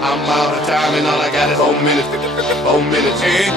I'm out of time and all I got is four minutes. Four minutes, yeah.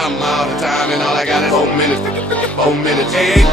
I'm out of time and all I got is four minutes. Four minutes, yeah.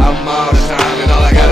I'm out of time and all I got is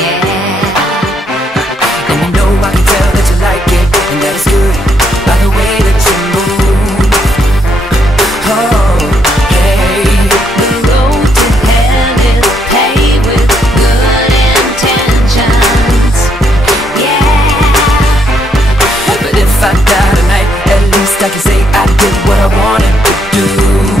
do.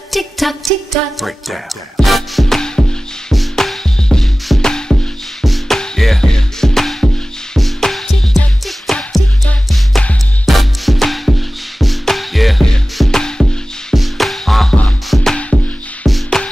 tock, tick tock, tick tock. Break down. Yeah. yeah. Uh-huh. Tick tock, tick tock, tick tock. Yeah. Uh huh.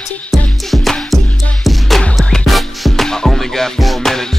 Tick tock, tick tock, tick tock. I only got four minutes.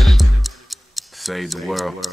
Save the world.